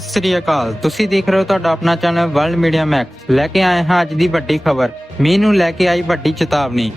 ਸਤਿ ਸ੍ਰੀ ਅਕਾਲ। ਤੁਸੀਂ ਦੇਖ ਰਹੇ ਹੋ ਤੁਹਾਡਾ ਆਪਣਾ ਚੈਨਲ ਵਰਲਡ ਮੀਡੀਆ ਮੈਕਸ। ਲੈ ਕੇ ਆਏ ਹਾਂ ਅੱਜ ਦੀ ਵੱਡੀ ਖਬਰ। ਮੀਂਹ ਨੂੰ ਲੈ ਕੇ ਆਈ ਵੱਡੀ ਚੇਤਾਵਨੀ।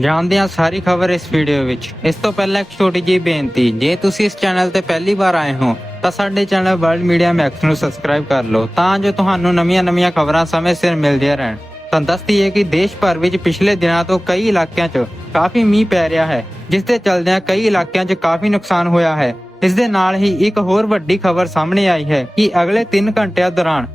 ਜਾਣਦੇ ਹਾਂ ਸਾਰੀ ਖਬਰ ਇਸ ਵੀਡੀਓ ਵਿੱਚ। ਇਸ ਤੋਂ ਪਹਿਲਾਂ ਇੱਕ ਛੋਟੀ ਜਿਹੀ ਬੇਨਤੀ, ਜੇ ਤੁਸੀਂ ਇਸ ਚੈਨਲ ਤੇ ਪਹਿਲੀ ਵਾਰ ਆਏ ਹੋ, ਤਾਂ ਸਾਡੇ ਚੈਨਲ ਵਰਲਡ ਮੀਡੀਆ ਮੈਕਸ ਨੂੰ ਸਬਸਕ੍ਰਾਈਬ ਕਰ ਲਓ, ਤਾਂ ਜੋ ਤੁਹਾਨੂੰ ਨਵੀਆਂ-ਨਵੀਆਂ ਖਬਰਾਂ ਸਮੇਂ ਸਿਰ ਮਿਲਦੀਆਂ ਰਹਿਣ। ਤਾਂ ਦੱਸਦੀ ਹੈ ਕਿ ਦੇਸ਼ ਭਰ ਵਿੱਚ ਪਿਛਲੇ ਦਿਨਾਂ ਤੋਂ ਕਈ ਇਲਾਕਿਆਂ 'ਚ ਕਾਫੀ ਮੀਂਹ ਪੈ ਰਿਹਾ ਹੈ, ਜਿਸ ਦੇ ਚੱਲਦਿਆਂ ਕਈ ਇਲਾਕਿਆਂ 'ਚ ਕਾਫੀ ਨੁਕਸਾਨ ਹੋਇਆ ਹੈ। ਇਸ ਦੇ ਨਾਲ ਹੀ ਇੱਕ ਹੋਰ ਵੱਡੀ ਖਬਰ ਸਾਹਮਣੇ ਆਈ ਹੈ ਕਿ ਅਗਲੇ 3 ਘੰਟਿਆਂ ਦੌਰਾਨ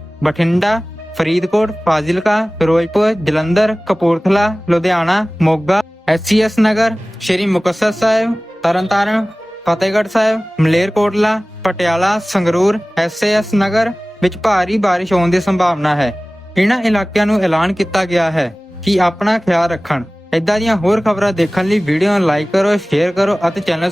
ਬਠਿੰਡਾ, ਫਰੀਦਕੋਟ, ਫਾਜ਼ਿਲਕਾ, ਫਿਰੋਜ਼ਪੁਰ, ਜਲੰਧਰ, ਕਪੂਰਥਲਾ, ਲੁਧਿਆਣਾ, ਮੋਗਾ, ਐਸਸੀਐਸ ਨਗਰ, ਸ਼੍ਰੀ ਮੁਕਤਸਰ ਸਾਹਿਬ, ਤਰਨਤਾਰਨ, ਫਤਿਹਗੜ੍ਹ ਸਾਹਿਬ ਮਲੇਰਕੋਟਲਾ ਪਟਿਆਲਾ, ਸੰਗਰੂਰ, ਐਸਏਐਸ ਨਗਰ ਵਿੱਚ ਭਾਰੀ ਬਾਰਿਸ਼ ਹੋਣ ਦੀ ਸੰਭਾਵਨਾ ਹੈ। ਇਹਨਾਂ ਇਲਾਕਿਆਂ ਨੂੰ ਐਲਾਨ ਕੀਤਾ ਗਿਆ ਹੈ ਕਿ ਆਪਣਾ ਖਿਆਲ ਰੱਖਣ। ਇਦਾਂ ਦੀਆਂ ਹੋਰ ਖਬਰਾਂ ਦੇਖਣ ਲਈ ਵੀਡੀਓ ਨੂੰ ਲਾਈਕ ਕਰੋ, ਸ਼ੇਅਰ ਕਰੋ ਅਤੇ ਚੈਨਲ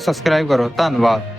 ਸਬਸਕ੍ਰਾਈਬ ਕਰੋ। ਧੰਨਵਾਦ।